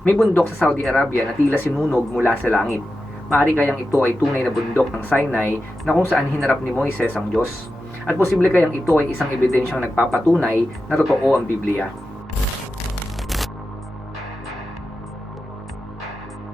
May bundok sa Saudi Arabia na tila sinunog mula sa langit. Maaari kayang ito ay tunay na bundok ng Sinai na kung saan hinarap ni Moises ang Diyos. At posible kayang ito ay isang ebidensyang nagpapatunay na totoo ang Biblia.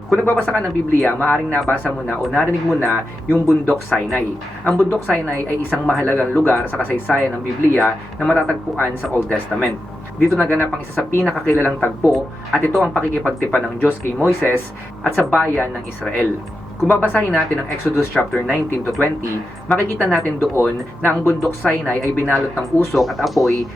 Kung nagbabasa ka ng Biblia, maaring nabasa mo na o narinig mo na yung bundok Sinai. Ang bundok Sinai ay isang mahalagang lugar sa kasaysayan ng Biblia na matatagpuan sa Old Testament. Dito naganap ang isa sa pinakakilalang tagpo at ito ang pakikipagtipan ng Diyos kay Moises at sa bayan ng Israel. Kung babasahin natin ang Exodus chapter 19 to 20, makikita natin doon na ang bundok Sinai ay binalot ng usok at apoy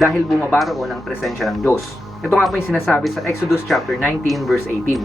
dahil bumaba roon ang presensya ng Diyos. Ito nga po yung sinasabi sa Exodus chapter 19 verse 18.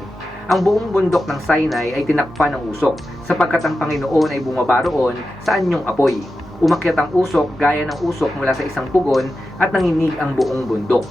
Ang buong bundok ng Sinai ay tinakpan ng usok sapagkat ang Panginoon ay bumaba roon sa anyong apoy. Umakyat ang usok gaya ng usok mula sa isang pugon at nanginig ang buong bundok.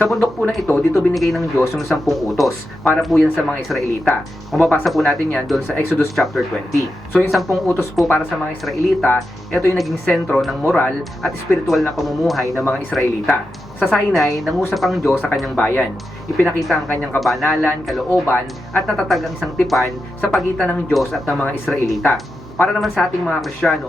Sa bundok po na ito, dito binigay ng Diyos yung sampung utos para po yan sa mga Israelita. Mababasa po natin yan doon sa Exodus chapter 20. So yung sampung utos po para sa mga Israelita, ito yung naging sentro ng moral at spiritual na pamumuhay ng mga Israelita. Sa Sinai, nangusap ang Diyos sa kanyang bayan. Ipinakita ang kanyang kabanalan, kalooban, at natatag ang isang tipan sa pagitan ng Diyos at ng mga Israelita. Para naman sa ating mga Krisyano,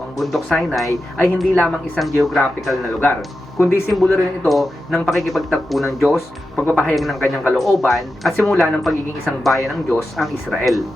ang bundok Sinai ay hindi lamang isang geographical na lugar, kundi simbolo rin ito ng pakikipagtagpo ng Diyos, pagpapahayag ng kanyang kalooban, at simula ng pagiging isang bayan ng Diyos ang Israel.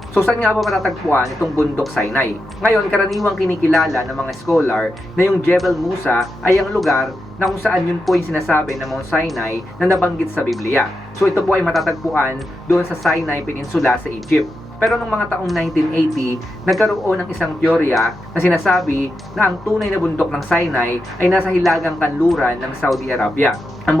So saan nga ba matatagpuan itong bundok Sinai? Ngayon, karaniwang kinikilala ng mga scholar na yung Jebel Musa ay ang lugar na kung saan yun po yung sinasabi ng Mount Sinai na nabanggit sa Biblia. So ito po ay matatagpuan doon sa Sinai Peninsula sa Egypt. Pero noong mga taong 1980, nagkaroon ng isang teorya na sinasabi na ang tunay na bundok ng Sinai ay nasa hilagang kanluran ng Saudi Arabia. Ang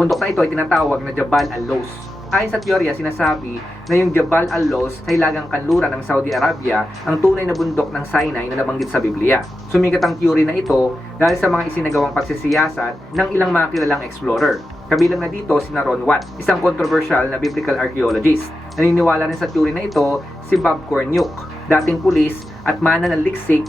bundok na ito ay tinatawag na Jabal al-Los. Ayon sa teorya, sinasabi na yung Jabal al-Los sa hilagang kanluran ng Saudi Arabia ang tunay na bundok ng Sinai na nabanggit sa Biblia. Sumikat ang theory na ito dahil sa mga isinagawang pagsisiyasat ng ilang mga kilalang explorer. Kabilang na dito si Ron Watt, isang controversial na biblical archaeologist. Naniniwala rin sa theory na ito si Bob Cornuke, dating pulis at mana ng liksik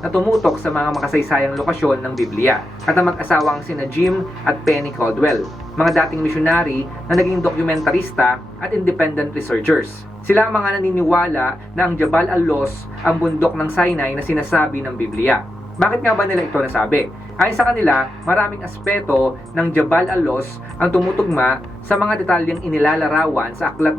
na tumutok sa mga makasaysayang lokasyon ng Biblia at ang mag-asawang sina Jim at Penny Caldwell, mga dating missionary na naging dokumentarista at independent researchers. Sila ang mga naniniwala na ang Jabal al-Los ang bundok ng Sinai na sinasabi ng Biblia. Bakit nga ba nila ito nasabi? Ayon sa kanila, maraming aspeto ng Jabal al-Los ang tumutugma sa mga detalyeng inilalarawan sa aklat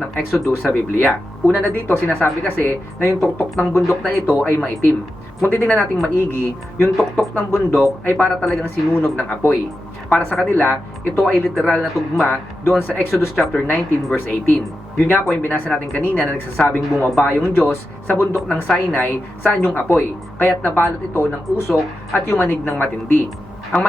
ng Exodus sa Biblia. Una na dito, sinasabi kasi na yung tuktok ng bundok na ito ay maitim. Kung titingnan natin maigi, yung tuktok ng bundok ay para talagang sinunog ng apoy. Para sa kanila, ito ay literal na tugma doon sa Exodus chapter 19 verse 18. Yun nga po yung binasa natin kanina na nagsasabing bumaba yung Diyos sa bundok ng Sinai sa anyong apoy, kaya't nabalot ito ng usok at yung manig ng matindi. Ang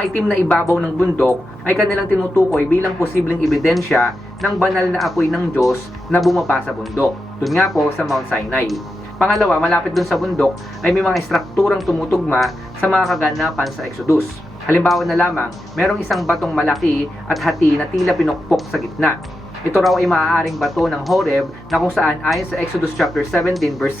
maitim na ibabaw ng bundok ay kanilang tinutukoy bilang posibleng ebidensya ng banal na apoy ng Diyos na bumaba sa bundok. Doon nga po sa Mount Sinai. Pangalawa, malapit dun sa bundok ay may mga estrukturang tumutugma sa mga kaganapan sa Exodus. Halimbawa na lamang, merong isang batong malaki at hati na tila pinukpok sa gitna. Ito raw ay maaaring bato ng Horeb na kung saan ayon sa Exodus chapter 17 verse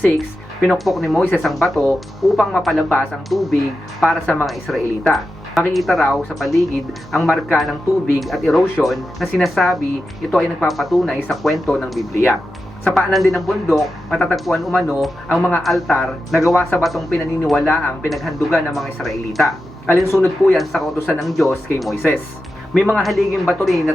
6, pinukpok ni Moises ang bato upang mapalabas ang tubig para sa mga Israelita. Makikita raw sa paligid ang marka ng tubig at erosion na sinasabi ito ay nagpapatunay sa kwento ng Biblia. Sa paanan din ng bundok, matatagpuan umano ang mga altar na gawa sa batong pinaniniwalaang pinaghandugan ng mga Israelita. Alinsunod po yan sa kautusan ng Diyos kay Moises. May mga haliging bato rin na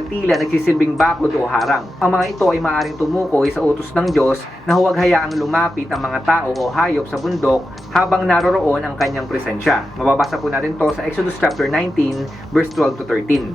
tila nagsisilbing bakod o harang. Ang mga ito ay maaaring tumukoy sa utos ng Diyos na huwag hayaang lumapit ang mga tao o hayop sa bundok habang naroroon ang kanyang presensya. Mababasa po natin to sa Exodus chapter 19 verse 12 to 13.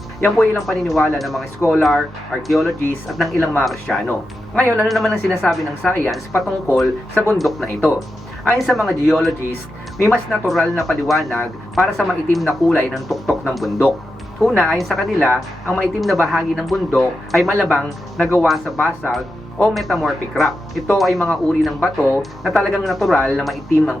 Yan po ilang paniniwala ng mga scholar, archaeologists at ng ilang mga Kristyano. Ngayon, ano naman ang sinasabi ng science patungkol sa bundok na ito? Ayon sa mga geologists, may mas natural na paliwanag para sa maitim na kulay ng tuktok ng bundok. Una, ayon sa kanila, ang maitim na bahagi ng bundok ay malabang nagawa sa basalt o metamorphic rock. Ito ay mga uri ng bato na talagang natural na maitim ang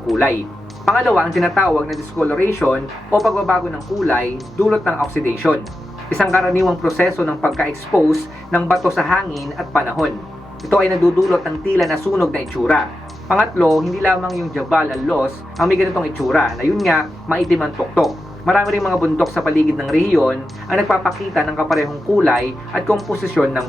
kulay. Pangalawa, ang tinatawag na discoloration o pagbabago ng kulay dulot ng oxidation. Isang karaniwang proseso ng pagka-expose ng bato sa hangin at panahon. Ito ay nagdudulot ng tila na sunog na itsura. Pangatlo, hindi lamang yung Jabal al-Los ang may ganitong itsura na yun nga, maitim ang tuktok. Marami ring mga bundok sa paligid ng rehiyon ang nagpapakita ng kaparehong kulay at komposisyon ng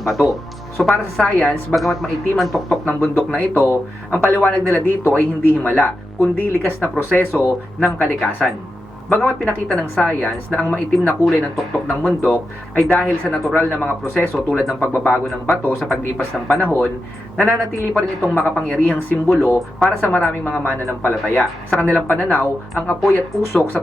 bato. So para sa science, bagamat maitim ang tuktok ng bundok na ito, ang paliwanag nila dito ay hindi himala, kundi likas na proseso ng kalikasan. Bagamat pinakita ng science na ang maitim na kulay ng tuktok ng bundok ay dahil sa natural na mga proseso tulad ng pagbabago ng bato sa paglipas ng panahon, nananatili pa rin itong makapangyarihang simbolo para sa maraming mga mananampalataya. Sa kanilang pananaw, ang apoy at usok sa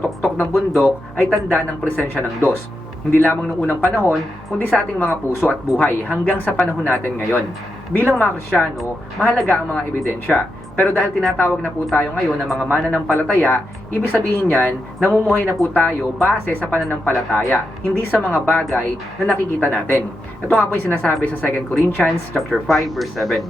tuktok ng bundok ay tanda ng presensya ng Diyos. Hindi lamang noong unang panahon, kundi sa ating mga puso at buhay hanggang sa panahon natin ngayon. Bilang mga Krisyano, mahalaga ang mga ebidensya. Pero dahil tinatawag na po tayo ngayon ng mga mananampalataya, ibig sabihin yan, namumuhay na po tayo base sa pananampalataya, hindi sa mga bagay na nakikita natin. Ito nga po yung sinasabi sa 2 Corinthians chapter 5 verse 7.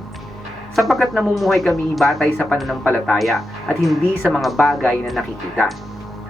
Sapagkat namumuhay kami batay sa pananampalataya at hindi sa mga bagay na nakikita.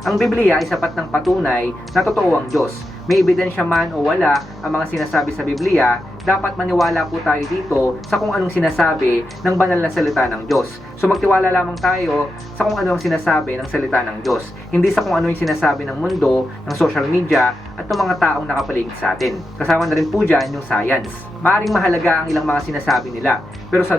Ang Biblia ay sapat ng patunay na totoo ang Diyos. May ebidensya man o wala ang mga sinasabi sa Biblia, dapat maniwala po tayo dito sa kung anong sinasabi ng banal na salita ng Diyos. So magtiwala lamang tayo sa kung ano ang sinasabi ng salita ng Diyos, hindi sa kung ano yung sinasabi ng mundo, ng social media, at ng mga taong nakapaligid sa atin. Kasama na rin po dyan yung science. Maaring mahalaga ang ilang mga sinasabi nila, pero sa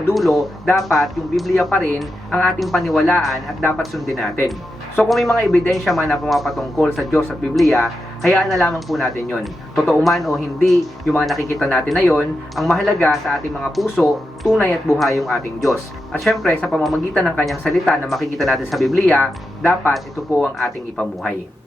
dulo, dapat yung Biblia pa rin ang ating paniwalaan at dapat sundin natin. So kung may mga ebidensya man na pumapatungkol sa Diyos at Biblia, hayaan na lamang po natin yon. Totoo man o hindi, yung mga nakikita natin na yon, ang mahalaga sa ating mga puso, tunay at buhay yung ating Diyos. At syempre, sa pamamagitan ng kanyang salita na makikita natin sa Biblia, dapat ito po ang ating ipamuhay.